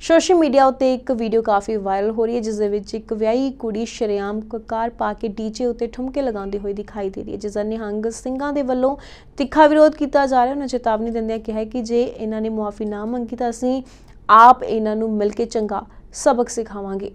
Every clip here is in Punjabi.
ਸੋਸ਼ਲ ਮੀਡੀਆ ਉੱਤੇ ਇੱਕ ਵੀਡੀਓ ਕਾਫੀ ਵਾਇਰਲ ਹੋ ਰਹੀ ਹੈ, ਜਿਸ ਦੇ ਵਿੱਚ ਇੱਕ ਵਿਆਹੀ ਕੁੜੀ ਸ਼ਰੇਆਮ ਕਕਾਰ ਪਾ ਕੇ ਡੀਜੇ ਉੱਤੇ ਠੁਮਕੇ ਲਗਾਉਂਦੀ ਹੋਈ ਦਿਖਾਈ ਦੇ ਰਹੀ ਹੈ, ਜਿਸ ਦਾ ਨਿਹੰਗ ਸਿੰਘਾਂ ਦੇ ਵੱਲੋਂ ਤਿੱਖਾ ਵਿਰੋਧ ਕੀਤਾ ਜਾ ਰਿਹਾ ਉਹਨਾਂ ਚੇਤਾਵਨੀ ਦਿੰਦਿਆਂ ਕਿਹਾ ਕਿ ਜੇ ਇਹਨਾਂ ਨੇ ਮੁਆਫੀ ਨਾ ਮੰਗੀ ਤਾਂ ਅਸੀਂ ਆਪ ਇਹਨਾਂ ਨੂੰ ਮਿਲ ਕੇ ਚੰਗਾ ਸਬਕ ਸਿਖਾਵਾਂਗੇ।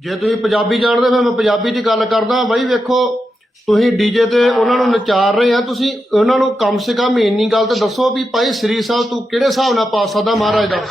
ਜੇ ਤੁਸੀਂ ਪੰਜਾਬੀ ਜਾਣਦੇ ਹੋ ਮੈਂ ਪੰਜਾਬੀ 'ਚ ਗੱਲ ਕਰਦਾ ਬਾਈ ਵੇਖੋ, ਤੁਸੀਂ ਡੀਜੇ ਤੇ ਉਹਨਾਂ ਨੂੰ ਨਚਾਰ ਰਹੇ ਆ, ਤੁਸੀਂ ਉਹਨਾਂ ਨੂੰ ਕਮ ਸੇ ਕਮ ਇੰਨੀ ਗੱਲ ਤੇ ਦੱਸੋ ਵੀ ਭਾਈ ਸ੍ਰੀ ਸਾਹਿਬ ਤੂੰ ਕਿਹੜੇ ਹਿਸਾਬ ਨਾਲ ਪਾ ਸਕਦਾ ਮਹਾਰਾਜ ਦਾ?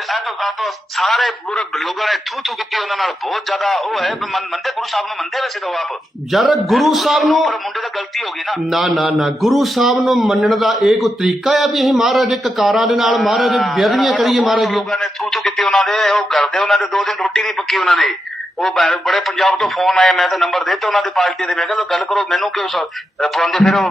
ਹਾਂ, ਇਹ ਤਾਂ ਸਾਰੇ ਪੂਰੇ ਲੋਕਾਂ ਨੇ ਥੂ ਥੂ ਕੀਤੀ ਉਹਨਾਂ ਨਾਲ ਬਹੁਤ ਜ਼ਿਆਦਾ ਉਹ ਹੈ ਮੰਨਦੇ ਗੁਰੂ ਸਾਹਿਬ ਨੂੰ ਮੰਨਦੇ ਵੈਸੇ ਤਾਂ ਆਪ। ਯਾਰ ਗੁਰੂ ਸਾਹਿਬ ਨੂੰ ਪਰ ਮੁੰਡੇ ਦਾ ਗਲਤੀ ਹੋ ਗਈ ਨਾ। ਨਾ ਨਾ ਨਾ ਗੁਰੂ ਸਾਹਿਬ ਨੂੰ ਮੰਨਣ ਦਾ ਇਹ ਕੋਈ ਤਰੀਕਾ ਆ ਵੀ ਅਸੀਂ ਮਹਾਰਾਜ ਦੇ ਕਕਾਰਾਂ ਦੇ ਨਾਲ ਮਹਾਰਾਜ ਦੇ ਬੇਅਦਬੀਆਂ ਕਰੀਏ ਮਹਾਰਾਜ ਲੋਕਾਂ ਨੇ ਥੂ ਥੂ ਕੀਤੀ ਉਹਨਾਂ ਦੇ ਉਹ ਕਰਦੇ ਉਹਨਾਂ ਦੇ ਦੋ ਦਿਨ ਰੋਟੀ ਨਹੀਂ ਪੱਕੀ ਉਹਨਾਂ ਦੇ। ਉਹ ਬ- ਬੜੇ ਪੰਜਾਬ ਤੋਂ ਫੋਨ ਆਏ, ਮੈਂ ਤਾਂ ਨੰਬਰ ਦੇ ਉਹਨਾਂ ਦੀ ਪਾਰਟੀ ਦੇ, ਮੈਂ ਕਿਹਾ ਲਓ ਗੱਲ ਕਰੋ, ਮੈਨੂੰ ਕਿਉਂ ਪਵਾਉਂਦੇ ਫਿਰ ਉਹ?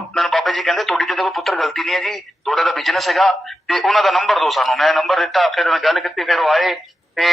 ਮੈਨੂੰ ਬਾਬਾ ਜੀ ਕਹਿੰਦੇ, ਤੁਹਾਡੀ ਤੇ ਕੋਈ ਪੁੱਤਰ ਗਲਤੀ ਨਹੀਂ ਹੈ ਜੀ, ਤੁਹਾਡਾ ਤਾਂ ਬਿਜ਼ਨਸ ਹੈਗਾ, ਤੇ ਉਹਨਾਂ ਦਾ ਨੰਬਰ ਦਿਓ ਸਾਨੂੰ। ਮੈਂ ਨੰਬਰ ਦਿੱਤਾ, ਫਿਰ ਮੈਂ ਗੱਲ ਕੀਤੀ, ਫਿਰ ਉਹ ਆਏ, ਤੇ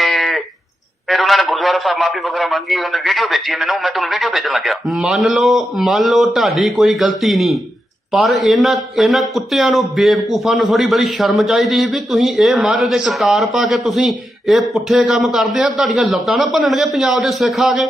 ਫਿਰ ਉਹਨਾਂ ਨੇ ਗੁਰਦੁਆਰਾ ਸਾਹਿਬ ਮਾਫੀ ਵਗੈਰਾ ਮੰਗੀ, ਉਹਨੇ ਵੀਡੀਓ ਭੇਜੀ ਮੈਨੂੰ, ਮੈਂ ਤੁਹਾਨੂੰ ਵੀਡੀਓ ਭੇਜਣ ਲੱਗਿਆ। ਮੰਨ ਲਓ ਮੰਨ ਲਓ ਤੁਹਾਡੀ ਕੋਈ ਗਲਤੀ ਨਹੀਂ, ਪਰ ਇਹਨਾਂ ਇਹਨਾਂ ਕੁੱਤਿਆਂ ਨੂੰ, ਬੇਵਕੂਫਾਂ ਨੂੰ ਥੋੜੀ ਬੜੀ ਸ਼ਰਮ ਚਾਹੀਦੀ ਸੀ ਵੀ ਤੁਸੀਂ ਇਹ ਮਹਾਰਾਜ ਦੇ ਕਕਾਰ ਪਾ ਕੇ ਤੁਸੀਂ ਇਹ ਪੁੱਠੇ ਕੰਮ ਕਰਦੇ ਆ, ਤੁਹਾਡੀਆਂ ਲੱਤਾਂ ਨਾ ਭੰਨਣਗੇ ਪੰਜਾਬ ਦੇ ਸਿੱਖ ਆ ਕੇ।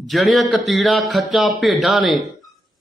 ਜਿਹੜੀਆਂ ਕਤੀੜਾਂ, ਖੱਚਾਂ, ਭੇਡਾਂ ਨੇ,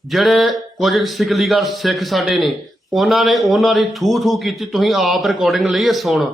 ਜਿਹੜੇ ਕੁਝ ਸਿਕਲੀਗਰ ਸਿੱਖ ਸਾਡੇ ਨੇ, ਉਹਨਾਂ ਨੇ ਉਹਨਾਂ ਦੀ ਥੂ ਥੂ ਕੀਤੀ, ਤੁਸੀਂ ਆਪ ਰਿਕਾਰਡਿੰਗ ਲਈ ਇਹ ਸੁਣ।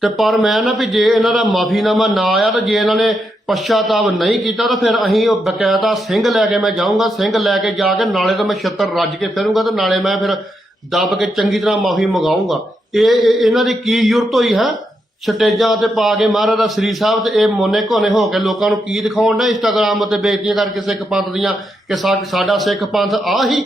ਤੇ ਪਰ ਮੈਂ ਨਾ ਵੀ ਜੇ ਇਹਨਾਂ ਦਾ ਮਾਫੀਨਾਮਾ ਨਾ ਆਇਆ ਤਾਂ ਜੇ ਇਹਨਾਂ ਨੇ ਪਛਤਾਵਾ ਨਹੀਂ ਕੀਤਾ ਤਾਂ ਫਿਰ ਅਸੀਂ ਉਹ ਬਕਾਇਦਾ ਸਿੰਘ ਲੈ ਕੇ ਮੈਂ ਜਾਊਂਗਾ, ਸਿੰਘ ਲੈ ਕੇ ਜਾ ਕੇ ਨਾਲੇ ਤਾਂ ਮੈਂ ਛੱਤਰ ਰੱਜ ਕੇ ਫਿਰੂੰਗਾ ਤੇ ਨਾਲੇ ਮੈਂ ਫਿਰ ਦੱਬ ਕੇ ਚੰਗੀ ਤਰ੍ਹਾਂ ਮਾਫੀ ਮੰਗਾਉਂਗਾ ਇਹ, ਇਹ- ਇਹਨਾਂ ਦੀ ਕੀ ਜ਼ਰੂਰਤ ਹੋਈ ਹੈ? ਸਟੇਜਾਂ ਤੇ ਪਾ ਕੇ ਮਹਾਰਾਜ ਸ੍ਰੀ ਸਾਹਿਬ ਤੇ ਇਹ ਮੋਨੇ ਕੋਨੇ ਹੋ ਕੇ ਲੋਕਾਂ ਨੂੰ ਕੀ ਦਿਖਾਉਣ ਨੇ ਇੰਸਟਾਗ੍ਰਾਮ ਉੱਤੇ ਬੇਇੱਜ਼ਤੀਆਂ ਕਰਕੇ ਸਿੱਖ ਪੰਥ ਦੀਆਂ ਕਿ ਸਾਡਾ ਸਿੱਖ ਪੰਥ ਆਹੀ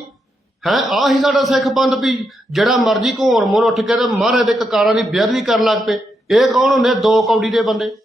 ਹੈ ਆਹੀ ਸਾਡਾ ਸਿੱਖ ਪੰਥ ਵੀ ਜਿਹੜਾ ਮਰਜ਼ੀ ਘੋਰ ਮੋਰ ਉੱਠ ਕੇ ਤੇ ਮਹਾਰਾਜ ਦੇ ਕਕਾਰਾਂ ਦੀ ਬੇਅਦਬੀ ਕਰਨ ਲੱਗ ਪਏ। ਇਹ ਕੌਣ ਹੁੰਦੇ? ਦੋ ਕੌਡੀ ਦੇ ਬੰਦੇ।